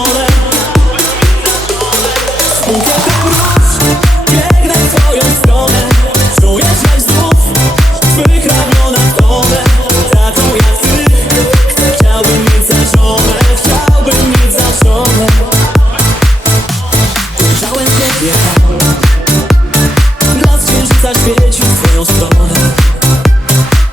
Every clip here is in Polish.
all that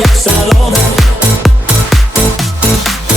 jak szalona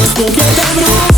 Z bukietem róż.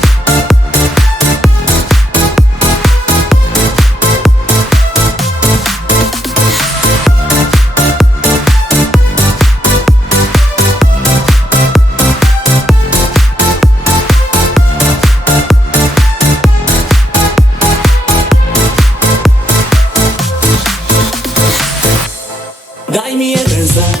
Daj mi jeden znak.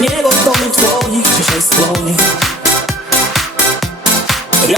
Niebo w domu twoich dzisiaj skłoni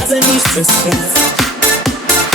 Razem iść przez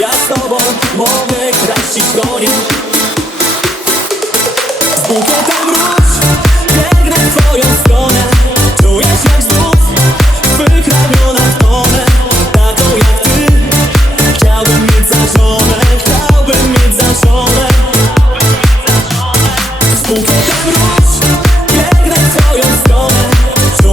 Ja z tobą mogę grać i chronić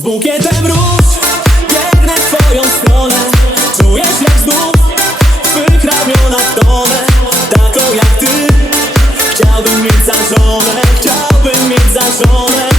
Z bukietem róż. Biegnę w twoją stronę. Czujesz jak znów twych ramionach tonę Taką jak ty Chciałbym mieć za żonę Chciałbym mieć za żonę